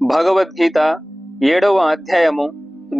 భగవద్గీత ఏడవ అధ్యాయము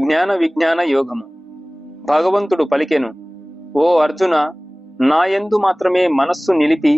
జ్ఞాన విజ్ఞాన యోగము. భగవంతుడు పలికెను ఓ అర్జున నాయందు మాత్రమే మనస్సు నిలిపి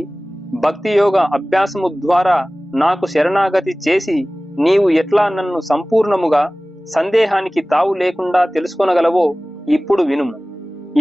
భక్తి యోగ అభ్యాసము ద్వారా నాకు శరణాగతి చేసి నీవు ఎట్లా నన్ను సంపూర్ణముగా సందేహానికి తావు లేకుండా తెలుసుకొనగలవో ఇప్పుడు వినుము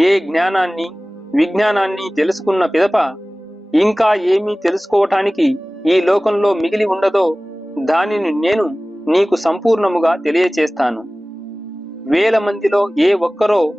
ఏ జ్ఞానాన్ని విజ్ఞానాన్ని తెలుసుకున్న పిదప ఇంకా ఏమీ తెలుసుకోవటానికి ఈ లోకంలో మిగిలి ఉండదో దానిని నేను నీకు సంపూర్ణముగా తెలియచేస్తాను. వేల మందిలో ఏ ఒక్కరో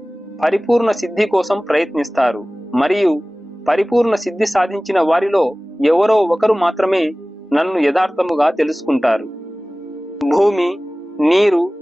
పరిపూర్ణ సిద్ధి కోసం ప్రయత్నిస్తారు. మరియు పరిపూర్ణ సిద్ధి సాధించిన వారిలో ఎవరో ఒకరు మాత్రమే నన్ను యథార్థముగా తెలుసుకుంటారు. భూమి నీరు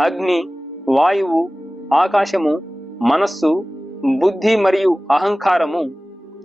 అగ్ని వాయువు ఆకాశము మనస్సు బుద్ధి మరియు అహంకారము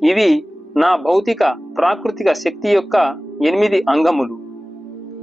ఇవి నా భౌతిక ప్రాకృతిక శక్తి యొక్క ఎనిమిది అంగములు.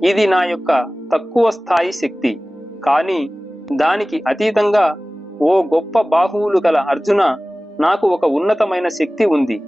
ఇది నా యొక్క తక్కువ స్థాయి శక్తి. కానీ దానికి అతీతంగా ఓ గొప్ప బాహువులు గల అర్జున నాకు ఒక ఉన్నతమైన శక్తి ఉంది.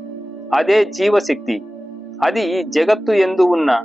అదే జీవశక్తి. అది ఈ జగత్తు ఎందు ఉన్న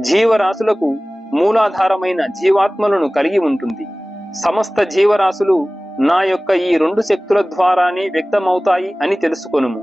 జీవరాశులకు మూలాధారమైన జీవాత్మలను కలిగి ఉంటుంది. సమస్త జీవరాశులు నా యొక్క ఈ రెండు శక్తుల ద్వారానే వ్యక్తమవుతాయి అని తెలుసుకొనుము.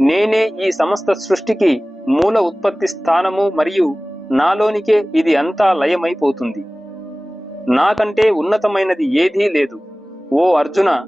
నేనే ఈ సమస్త సృష్టికి మూల ఉత్పత్తి స్థానము మరియు నాలోనికే ఇది అంతా లయమైపోతుంది. నాకంటే ఉన్నతమైనది ఏదీ లేదు. ఓ అర్జున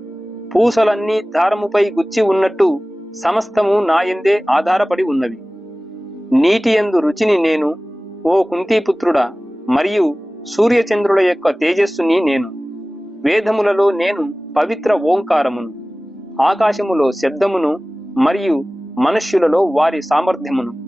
పూసలన్నీ దారముపై గుచ్చి ఉన్నట్టు సమస్తము నాయందే ఆధారపడి ఉన్నవి. నీటి యందు రుచిని నేను ఓ కుంతీపుత్రుడా మరియు సూర్యచంద్రుల యొక్క తేజస్సుని నేను. వేదములలో నేను పవిత్ర ఓంకారమును ఆకాశములో శబ్దమును మరియు మనుష్యులలో వారి సామర్థ్యమును.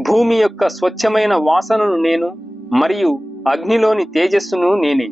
భూమి యొక్క స్వచ్ఛమైన వాసనను నేను మరియు అగ్నిలోని తేజస్సును నేనే.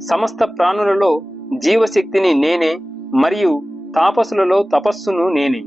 సమస్త ప్రాణులలో జీవశక్తిని నేనే మరియు తాపసులలో తపస్సును నేనే.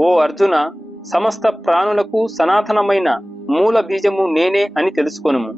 ఓ అర్జున సమస్త ప్రాణులకు సనాతనమైన మూల బీజము నేనే అని తెలుసుకొనుము.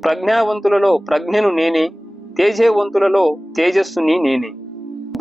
ప్రజ్ఞావంతులలో ప్రజ్ఞను నేనే తేజవంతులలో తేజస్సుని నేనే.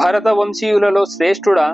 భరత వంశీయులలో శ్రేష్ఠుడా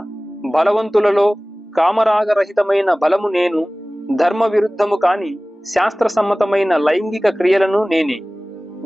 బలవంతులలో కామరాగరహితమైన బలము నేను ధర్మ విరుద్ధము కాని శాస్త్ర సమ్మతమైన లైంగిక క్రియలను నేనే.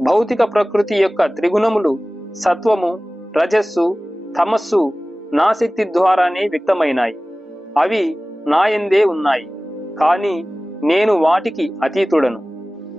భౌతిక ప్రకృతి యొక్క త్రిగుణములు సత్వము రజస్సు తమస్సు నా శక్తి ద్వారానే వ్యక్తమైనాయి. అవి నాయందే ఉన్నాయి. కానీ నేను వాటికి అతీతుడను.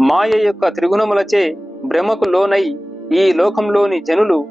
మాయ యొక్క త్రిగుణములచే భ్రమకు లోనై ఈ లోకంలోని జనులు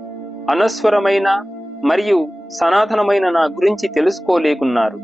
అనస్వరమైన మరియు సనాతనమైన నా గురించి తెలుసుకోలేకున్నారు.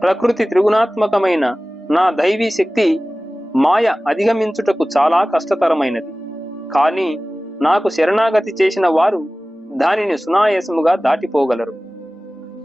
ప్రకృతి త్రిగుణాత్మకమైన నా దైవీ శక్తి మాయ అధిగమించుటకు చాలా కష్టతరమైనది. కానీ నాకు శరణాగతి చేసిన వారు దానిని సునాయాసముగా దాటిపోగలరు.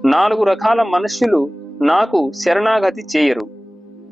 నాలుగు రకాల మనుష్యులు నాకు శరణాగతి చేయరు.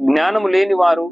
జ్ఞానము లేనివారు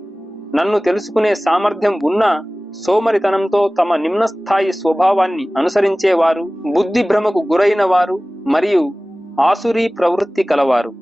నన్ను తెలుసుకునే సామర్థ్యం ఉన్న సోమరితనంతో తమ నిమ్నస్థాయి స్వభావాన్ని అనుసరించేవారు బుద్ధి భ్రమకు గురైన వారు మరియు ఆసురీ ప్రవృత్తి కలవారు.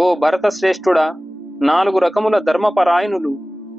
ఓ భరత శ్రేష్ఠుడా నాలుగు రకముల ధర్మపరాయణులు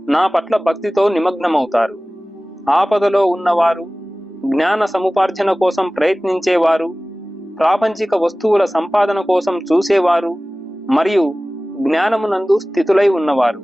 నా పట్ల భక్తితో నిమగ్నమవుతారు. ఆపదలో ఉన్నవారు జ్ఞాన సముపార్జన కోసం ప్రయత్నించేవారు ప్రాపంచిక వస్తువుల సంపాదన కోసం చూసేవారు మరియు జ్ఞానమునందు స్థితులై ఉన్నవారు.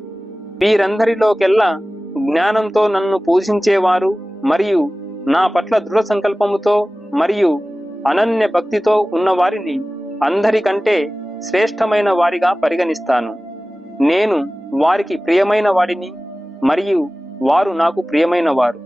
వీరందరిలోకెల్లా జ్ఞానంతో నన్ను పూజించేవారు మరియు నా పట్ల దృఢ సంకల్పముతో మరియు అనన్య భక్తితో ఉన్నవారిని అందరికంటే శ్రేష్టమైన వారిగా పరిగణిస్తాను. నేను వారికి ప్రియమైన వాడిని మరియు వారు నాకు ప్రియమైన వారు.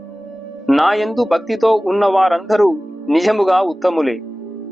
నా యందు భక్తితో ఉన్న వారందరూ నిజముగా ఉత్తములే.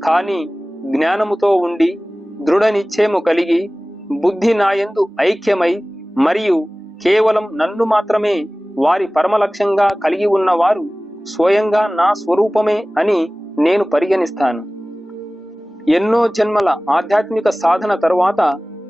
కానీ జ్ఞానముతో ఉండి దృఢ నిశ్చయము కలిగి బుద్ధి నాయందు ఐక్యమై మరియు కేవలం నన్ను మాత్రమే వారి పరమలక్ష్యంగా కలిగి ఉన్నవారు స్వయంగా నా స్వరూపమే అని నేను పరిగణిస్తాను. ఎన్నో జన్మల ఆధ్యాత్మిక సాధన తరువాత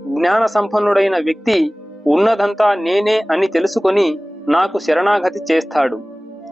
జ్ఞాన సంపన్నుడైన వ్యక్తి ఉన్నదంతా నేనే అని తెలుసుకొని నాకు శరణాగతి చేస్తాడు.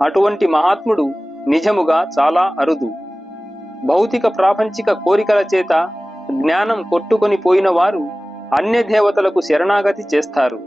అటువంటి మహాత్ముడు నిజముగా చాలా అరుదు. భౌతిక ప్రాపంచిక కోరికల చేత జ్ఞానం కొట్టుకొని పోయిన వారు అన్య దేవతలకు శరణాగతి చేస్తారు.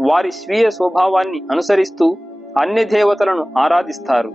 వారి స్వీయ స్వభావాన్ని అనుసరిస్తూ అన్య దేవతలను ఆరాధిస్తారు.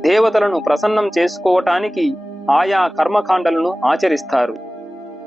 దేవతలను ప్రసన్నం చేసుకోవటానికి ఆయా కర్మకాండలను ఆచరిస్తారు.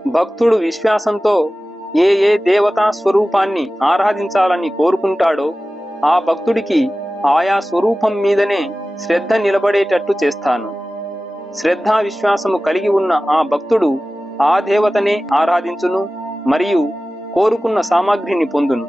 భక్తుడు విశ్వాసంతో ఏ ఏ దేవతా స్వరూపాన్ని ఆరాధించాలని కోరుకుంటాడో ఆ భక్తుడికి ఆయా స్వరూపం మీదనే శ్రద్ధ నిలబడేటట్టు చేస్తాను. శ్రద్ధా విశ్వాసము కలిగి ఉన్న ఆ భక్తుడు ఆ దేవతనే ఆరాధించును మరియు కోరుకున్న సామాగ్రిని పొందును.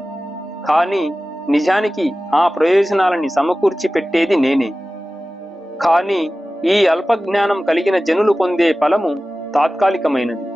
కానీ నిజానికి ఆ ప్రయోజనాలని సమకూర్చి పెట్టేది నేనే. కానీ ఈ అల్పజ్ఞానం కలిగిన జనులు పొందే ఫలము తాత్కాలికమైనది.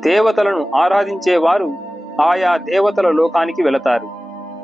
దేవతలను ఆరాధించేవారు ఆయా దేవతల లోకానికి వెళతారు.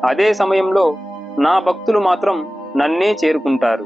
అదే సమయంలో నా భక్తులు మాత్రం నన్నే చేరుకుంటారు.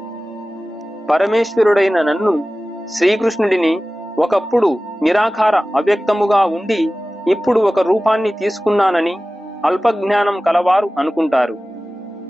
పరమేశ్వరుడైన నన్ను శ్రీకృష్ణుడిని ఒకప్పుడు నిరాకార అవ్యక్తముగా ఉండి ఇప్పుడు ఒక రూపాన్ని తీసుకున్నానని అల్పజ్ఞానం కలవారు అనుకుంటారు.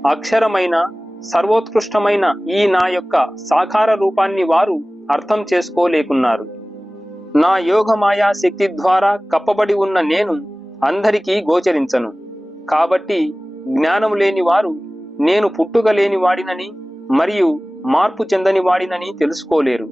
అక్షరమైన సర్వోత్కృష్టమైన ఈ నా యొక్క సాకార రూపాన్ని వారు అర్థం చేసుకోలేకున్నారు. నా యోగమాయా శక్తి ద్వారా కప్పబడి ఉన్న నేను అందరికీ గోచరించను. కాబట్టి జ్ఞానం లేని వారు నేను పుట్టుక లేని వాడినని మరియు మార్పు చెందని వాడినని తెలుసుకోలేరు.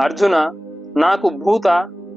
అర్జున నాకు భూత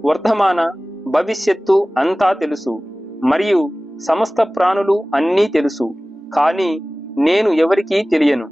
వర్ధమాన భవిష్యత్తు అంతా తెలుసు మరియు సమస్త ప్రాణులు అన్నీ తెలుసు కానీ నేను ఎవరికీ తెలియను.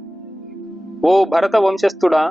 ఓ భరత వంశస్థుడా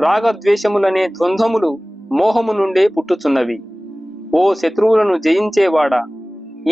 రాగద్వేషములనే ద్వంద్వములు మోహము నుండే పుట్టుచున్నవి. ఓ శత్రువులను జయించేవాడా?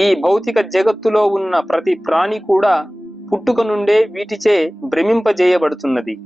ఈ భౌతిక జగత్తులో ఉన్న ప్రతి ప్రాణి కూడా పుట్టుక నుండే వీటిచే భ్రమింపజేయబడుతున్నది.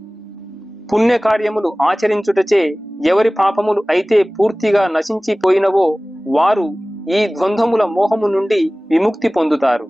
పుణ్యకార్యములు ఆచరించుటచే ఎవరి పాపములు అయితే పూర్తిగా నశించిపోయినవో వారు ఈ ద్వంద్వముల మోహము నుండి విముక్తి పొందుతారు.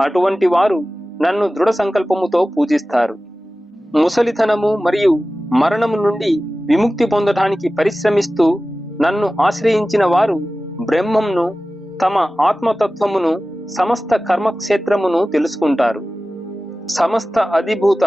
అటువంటి వారు నన్ను దృఢ సంకల్పముతో పూజిస్తారు. ముసలితనము మరియు మరణము నుండి విముక్తి పొందటానికి పరిశ్రమిస్తూ నన్ను ఆశ్రయించిన వారు బ్రహ్మంను తమ ఆత్మతత్వమును సమస్త కర్మక్షేత్రమును తెలుసుకుంటారు. సమస్త అధిభూత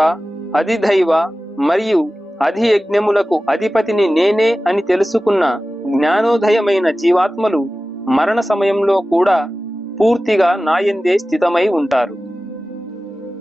అధిదైవ మరియు అధియజ్ఞములకు అధిపతిని నేనే అని తెలుసుకున్న జ్ఞానోదయమైన జీవాత్మలు మరణ సమయంలో కూడా పూర్తిగా నాయందే స్థితమై ఉంటారు.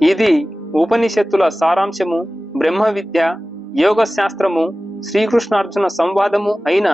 ఇది ఉపనిషత్తుల సారాంశము బ్రహ్మ విద్య యోగ శాస్త్రము శ్రీకృష్ణార్జున సంవాదము అయిన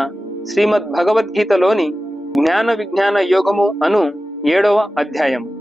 శ్రీమద్ భగవద్గీతలోని జ్ఞాన విజ్ఞాన యోగము అను ఏడవ అధ్యాయము.